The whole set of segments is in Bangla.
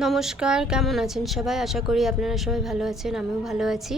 নমস্কার, কেমন আছেন সবাই? আশা করি আপনারা সবাই ভালো আছেন, আমিও ভালো আছি।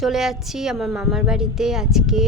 চলে যাচ্ছি আমার মামার বাড়িতে আজকে।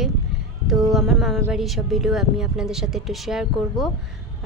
তো আমার মামার বাড়ির সব ভিডিও আমি আপনাদের সাথে একটু শেয়ার করব।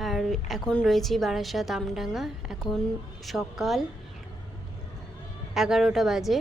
আর এখন রয়েছি বারাসাত আমডাঙ্গা। এখন সকাল এগারোটা বাজে।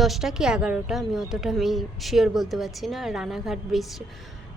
দশটা কি এগারোটা? আমি অতটা আমি শিওর বলতে পারছি না। রানাঘাট ব্রিজ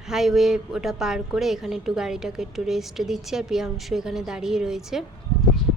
হাইওয়ে ওটা পার করে এখানে একটু গাড়িটাকে একটু রেস্ট দিচ্ছি। আর প্রিয়াংশু এখানে দাঁড়িয়ে রয়েছে।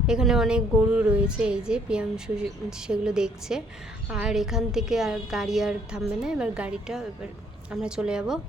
এখানে অনেক গরু রয়েছে, এই যে প্রিয়াংশু সে- সেগুলো দেখছে। আর এখান থেকে আর গাড়ি আর থামবে না, এবার গাড়িটা, এবার আমরা চলে যাব।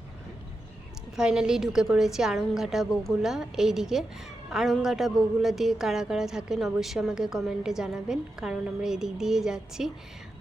ফাইনালি ঢুকে পড়েছি আড়ংঘাটা বগুলা এই দিকে আড়ংঘাটা বগুলা দিয়ে কারা কারা থাকেন অবশ্যই আমাকে কমেন্টে জানাবেন, কারণ আমরা এদিক দিয়ে যাচ্ছি।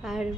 আর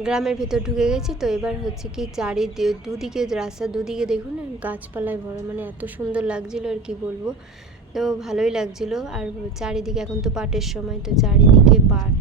গ্রামের ভেতর ঢুকে গেছি, তো এবার হচ্ছে কি চারি দুদিকে রাস্তা, দুদিকে দেখুন, গাছপালায় ভরা মানে এত সুন্দর লাগছিল আর কি বলব। তো ভালোই লাগছিল। আর চারিদিকে এখন তো পাটের সময়, তো চারিদিকে পাট।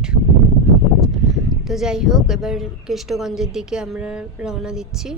তো যাই হোক, এবার কেষ্টগঞ্জের দিকে আমরা রওনা দিচ্ছি।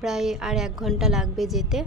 প্রায় আর এক ঘণ্টা লাগবে যেতে।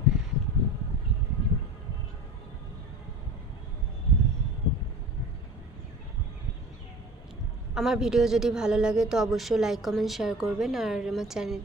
আমার ভিডিও যদি ভালো লাগে, তো অবশ্যই লাইক কমেন্ট শেয়ার করবেন। আর আমার চ্যানেল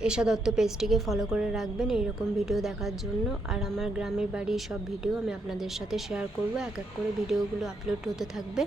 এশা দত্ত পেজটিকে ফলো করে রাখবেন এইরকম ভিডিও দেখার জন্য। আর আমার গ্রামের বাড়ির সব ভিডিও আমি আপনাদের সাথে শেয়ার করব। এক এক করে ভিডিওগুলো আপলোড হতে থাকবে।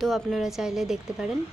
তো আপনারা চাইলে দেখতে পারেন।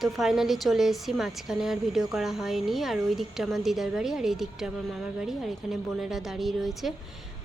তো ফাইনালি চলে এসেছি। মাঝখানে আর ভিডিও করা হয়নি। আর ওই দিকটা আমার দিদার বাড়ি, আর এই দিকটা আমার মামার বাড়ি। আর এখানে বোনেরা দাঁড়িয়ে রয়েছে।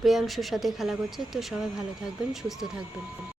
প্রিয়াংশুর সাথে খেলা করছে। তো সবাই ভালো থাকবেন, সুস্থ থাকবেন।